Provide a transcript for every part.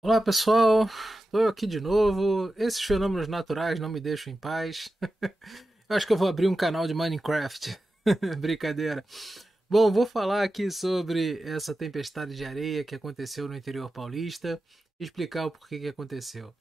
Olá pessoal, estou aqui de novo. Esses fenômenos naturais não me deixam em paz. eu acho que eu vou abrir um canal de Minecraft. Brincadeira. Bom, vou falar aqui sobre essa tempestade de areia que aconteceu no interior paulista e explicar o porquê que aconteceu.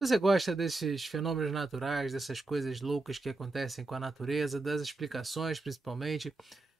Se você gosta desses fenômenos naturais, dessas coisas loucas que acontecem com a natureza, das explicações principalmente,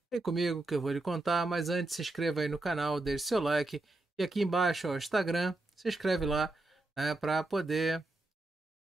vem comigo que eu vou lhe contar. Mas antes, se inscreva aí no canal, deixe seu like e aqui embaixo o Instagram se inscreve lá né, para poder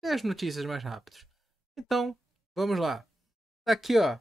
ter as notícias mais rápidas. Então, vamos lá. Tá aqui, ó.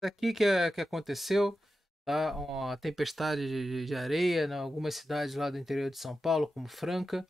Tá aqui que, é, que aconteceu. Tá? Uma tempestade de, de areia em algumas cidades lá do interior de São Paulo, como Franca.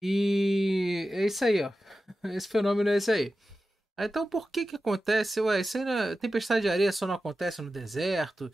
E é isso aí, ó. Esse fenômeno é esse aí. Então, por que que acontece? Ué, isso aí não, tempestade de areia só não acontece no deserto.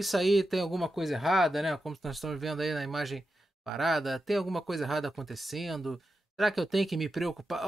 Isso aí tem alguma coisa errada, né? Como nós estamos vendo aí na imagem parada? Tem alguma coisa errada acontecendo? Será que eu tenho que me preocupar?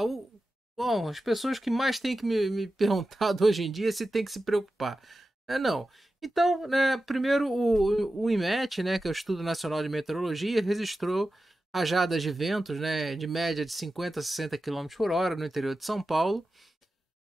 Bom, as pessoas que mais têm que me, me perguntar hoje em dia é se tem que se preocupar. É, não. Então, né, primeiro o, o IMET, né, que é o Estudo Nacional de Meteorologia, registrou rajadas de ventos né, de média de 50 a 60 km por hora no interior de São Paulo.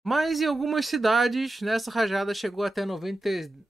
Mas em algumas cidades, nessa rajada chegou até, 90,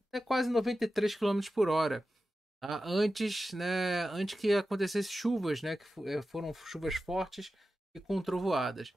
até quase 93 km por hora. Tá? Antes, né, antes que acontecesse chuvas, né, que eh, foram chuvas fortes e com trovoadas.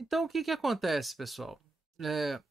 Então, o que, que acontece, pessoal? É,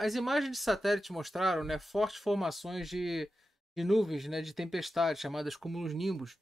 as imagens de satélite mostraram né, fortes formações de, de nuvens né, de tempestade, chamadas cúmulos nimbus.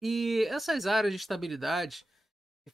E essas áreas de estabilidade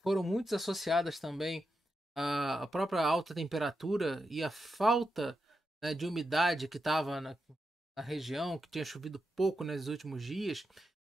foram muito associadas também à própria alta temperatura e à falta né, de umidade que estava a região, que tinha chovido pouco nos últimos dias,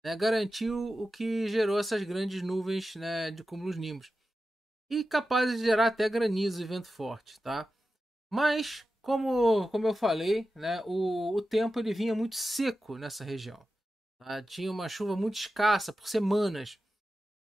né, garantiu o que gerou essas grandes nuvens né, de cúmulos nimbus. E capazes de gerar até granizo e vento forte, tá? Mas, como, como eu falei, né, o, o tempo ele vinha muito seco nessa região. Tá? Tinha uma chuva muito escassa por semanas.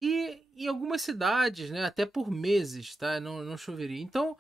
E em algumas cidades, né, até por meses, tá? não, não choveria. Então,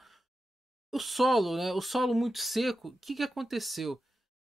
o solo, né, o solo muito seco, o que, que aconteceu?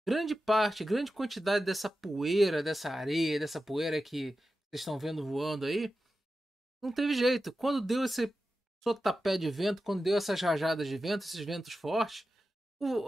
grande parte, grande quantidade dessa poeira, dessa areia, dessa poeira que vocês estão vendo voando aí, não teve jeito. Quando deu esse sotapé de vento, quando deu essas rajadas de vento, esses ventos fortes,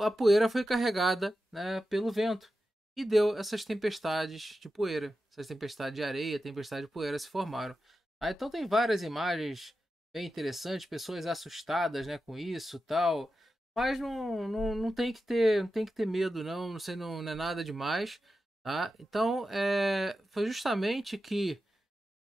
a poeira foi carregada né, pelo vento e deu essas tempestades de poeira, essas tempestades de areia, tempestade de poeira se formaram. Ah, então tem várias imagens bem interessantes, pessoas assustadas né, com isso, tal. Mas não, não, não tem que ter, não tem que ter medo, não. Não sei, não, não é nada demais, tá? Então, é, foi justamente que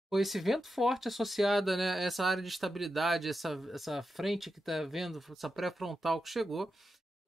foi esse vento forte associado né, a essa área de estabilidade, essa, essa frente que está vendo, essa pré-frontal que chegou,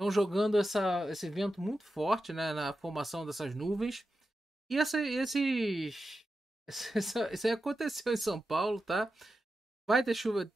estão jogando essa, esse vento muito forte né, na formação dessas nuvens. E essa, esses. Isso aí aconteceu em São Paulo, tá? Vai ter chuva,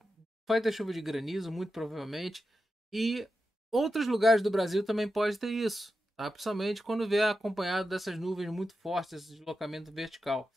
vai ter chuva de granizo, muito provavelmente. E Outros lugares do Brasil também pode ter isso, tá? principalmente quando vier acompanhado dessas nuvens muito fortes, esse deslocamento vertical.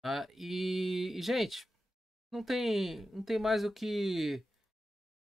Tá? E, e, gente, não tem, não tem mais o que,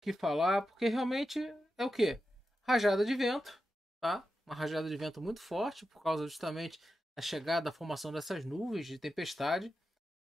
que falar, porque realmente é o que? Rajada de vento, tá? Uma rajada de vento muito forte, por causa justamente da chegada, da formação dessas nuvens de tempestade.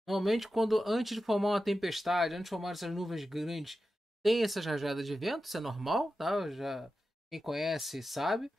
Normalmente, quando antes de formar uma tempestade, antes de formar essas nuvens grandes, tem essas rajadas de vento, isso é normal, tá? Já quem conhece sabe.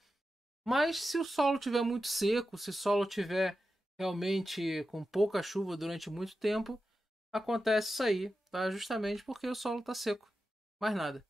Mas se o solo tiver muito seco, se o solo tiver realmente com pouca chuva durante muito tempo, acontece isso aí, tá? Justamente porque o solo está seco. Mais nada.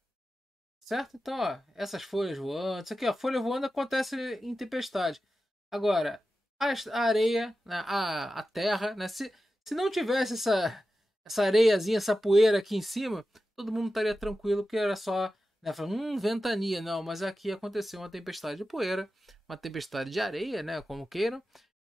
Certo? Então, ó, essas folhas voando, isso aqui, ó, folha voando acontece em tempestade. Agora, a, areia, né, a, a terra, né? Se, se não tivesse essa, essa areiazinha, essa poeira aqui em cima, todo mundo estaria tranquilo, porque era só né, falando, hum, ventania. Não, mas aqui aconteceu uma tempestade de poeira, uma tempestade de areia, né, como queiram,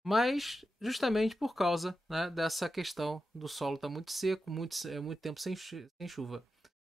mas justamente por causa né, dessa questão do solo estar tá muito seco, muito, é, muito tempo sem, sem chuva.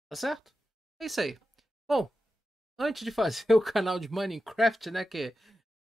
Tá certo? É isso aí. Bom, antes de fazer o canal de Minecraft, né, que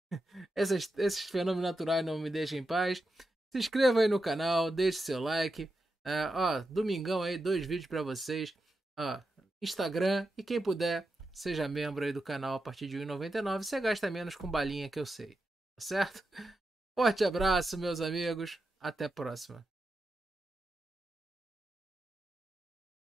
esses, esses fenômenos naturais não me deixam em paz, se inscreva aí no canal, deixe seu like. É, ó, domingão aí, dois vídeos para vocês. Ó, Instagram e quem puder, seja membro aí do canal a partir de R$1,99. Você gasta menos com balinha que eu sei. Tá certo? Forte abraço, meus amigos. Até a próxima.